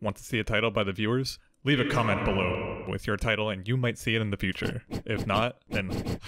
Want to see a title by the viewers? Leave a comment below with your title and you might see it in the future. If not, then.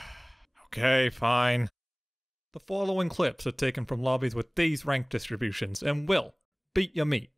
okay, fine. The following clips are taken from lobbies with these rank distributions and will beat your meat.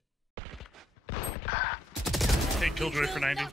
Hey, Killjoy for 90.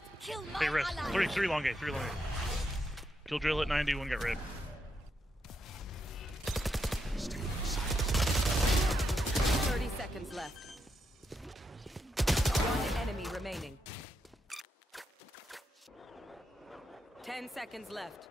Hey, Risk. Three, three long gate, three long gate. Killjoy at 90, one got red. Thirty seconds left. One enemy remaining. Ten seconds left.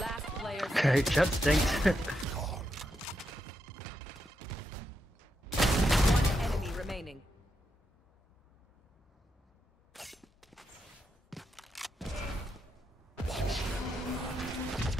Last player. Okay, Jett stinked. One enemy remaining.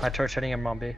My torch hitting him on B.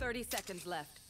Thirty seconds left.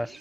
Yes.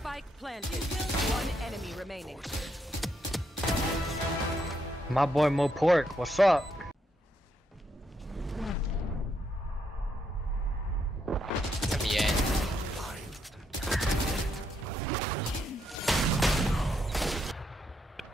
Spike planted. One enemy remaining. My boy moepork, what's up?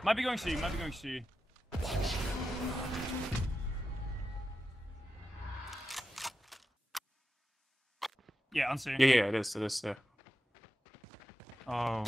Might be going C, might be going C. Yeah, on C. Yeah, yeah, it is, it is, yeah. Oh.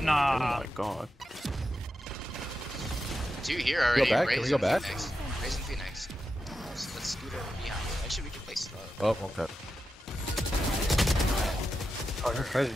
Oh my god. Two here already. Go back? Can we go back? Phoenix. Razen Phoenix. Let's, let's scoot over behind. Actually, we can play slow. Oh, okay. Oh, you're crazy.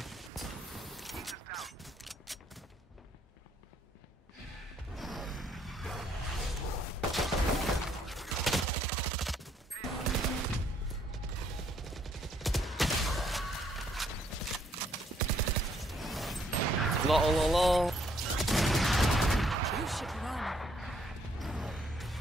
Lol, lol, lol.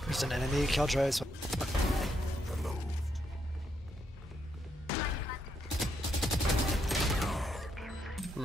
There's an enemy, Killjoy's.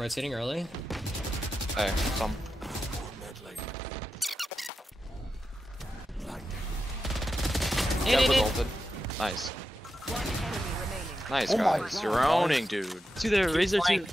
I'm rotating early. Hey, some. In, Yeah, in, in. Nice. One enemy remaining. Nice, Oh guys. God, You're owning, dude. Two there, Razor two.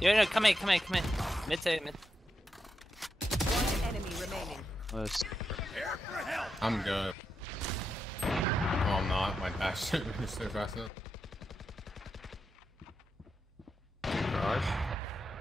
Yeah, no, come in, come in, come in. Mid to mid. One enemy remaining. Let's... I'm good. I'm not. My dash is so fast. Garage.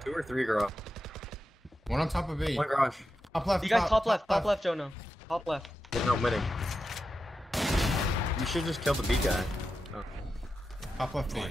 Two or three garage. One on top of E. One garage. Top left. You guys top left, top left, Jono. Top left. You're not winning. You should just kill the B guy. Oh. Top left B.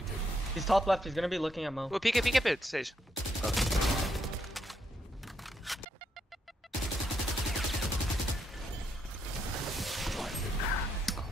He's top left, he's gonna be looking at Mo. Well, peek it, peek it, peek it, stage.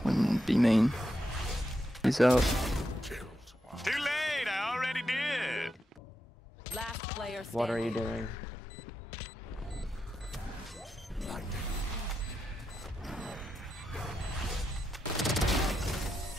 One B main. He's out. Too late, I already did. Last player standing. What are you doing?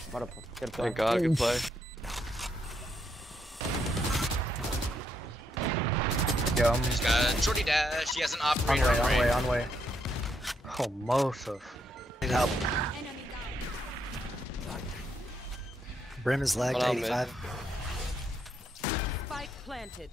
What a good play. Thank God, good play. Yeah, I'm Just got shorty dash. He has an on operator way, on on way, on way. Oh, Mosef. Need help. Brim is lagged on, 85. Spike planted.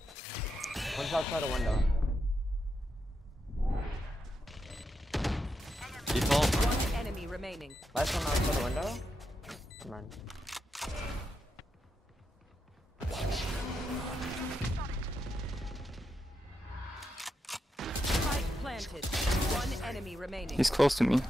One's outside a window. Default. One enemy remaining. Last one outside a window. Come on. Spike planted. One enemy remaining. He's close to me.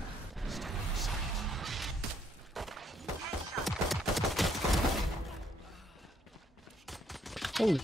Oh.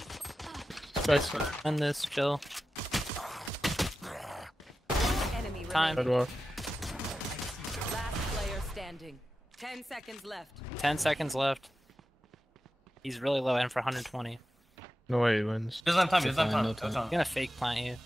Stress on this, chill. Enemy Time. remaining. Last player standing. Ten seconds left. 10 seconds left. He's really low and for 120. No way he wins. Doesn't have time, doesn't have time. no No time. time. I'm gonna fake plant you.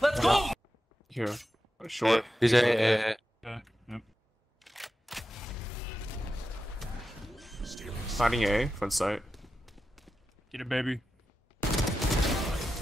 Let's go! Here. Short. He's He's a, a- a, uh, Yeah, yep. Hiding A, front sight. Get it, baby.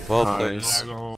well Nice. played. Go.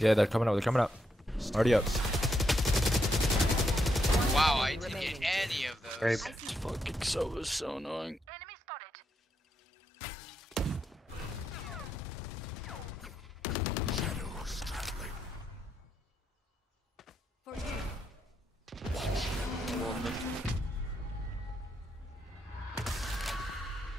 Yeah, they're coming up. They're coming up. Already up. Wow, I didn't get any of those. Grape. Fucking so is so annoying.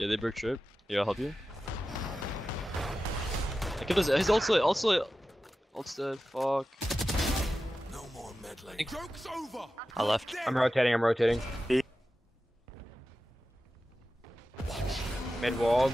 Yeah, they broke trip. Yeah, I'll help you. I killed his. He's also also. Also, fuck. No more meddling. Joke's over. I left. I'm rotating, I'm rotating. Mid wall.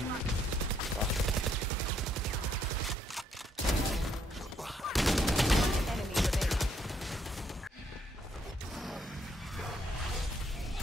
Enemy.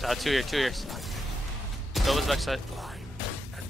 Uh, two here, two years. Silva's backside.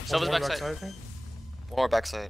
Silva's backside. One more backside.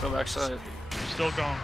Go uh, backside. Still gone.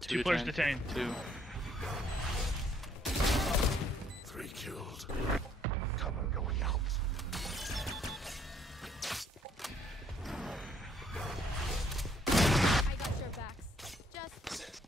Two Two players detained. detained. Two. Three killed. your backs. Just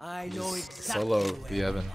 I know exactly. Solo, the Evan.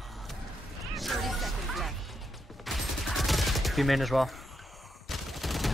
B main as well.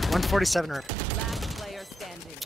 147 rip. Last player standing.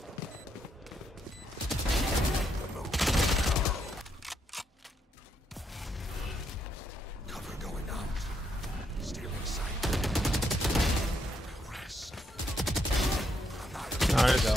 Nice.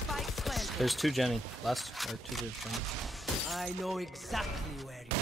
Spike. There's two Jenny. Last or two Jenny. I know exactly where you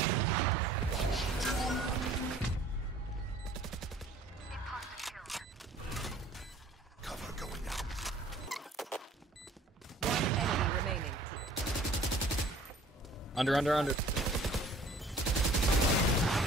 Under, under, under.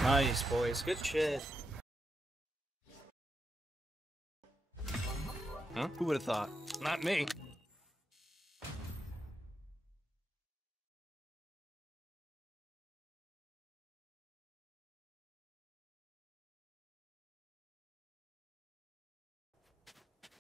Nice, boys. Good shit. Huh? Who would have thought? Not me.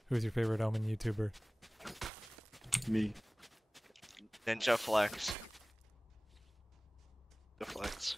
Who's your favorite Omen YouTuber? Me. Ninja Flex. The Flex.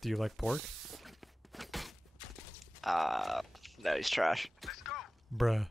Do you like pork? Uh, no, he's trash. Bruh.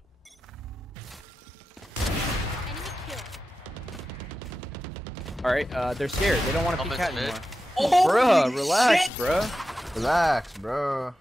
Alright, uh, they're scared. They don't want to Omen's peek cat anymore. Oh, bruh, relax, bruh. Relax, bruh.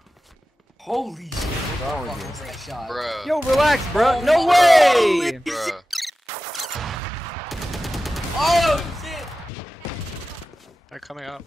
Holy shit. What's wrong with you? Bruh. Yo, relax, bruh. No way! Bruh. Oh, shit. They're coming up.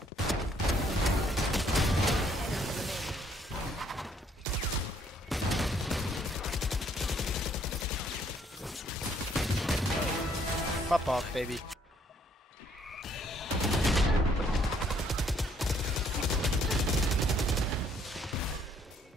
Pop off, baby.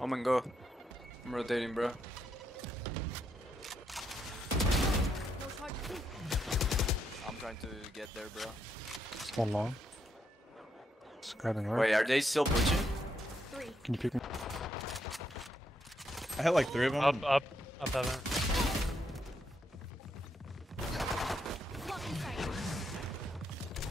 Omen, go. I'm rotating, bro. I'm trying to get there, bro. It's one long. Skyling right. Wait, are they still pushing? Can you pick me? I hit like three of them. Up, up, up, Evan.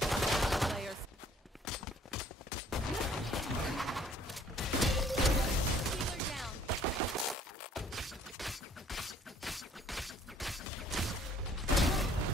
Players.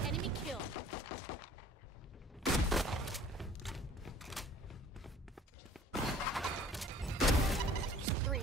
Enemy kill. Three.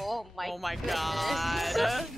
Oh my. Oh my goodness. god.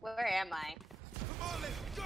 Where am I?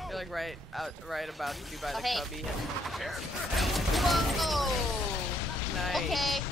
You're like right out, right about to be by the Oh, hey. cubby. Whoa. Nice. Okay.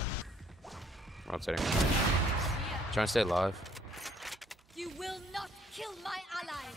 Rotating. Trying to stay alive. You will not kill my allies.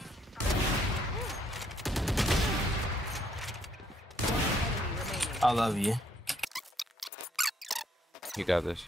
I love you. You got this.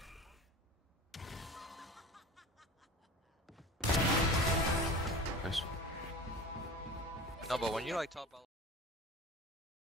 You like talk about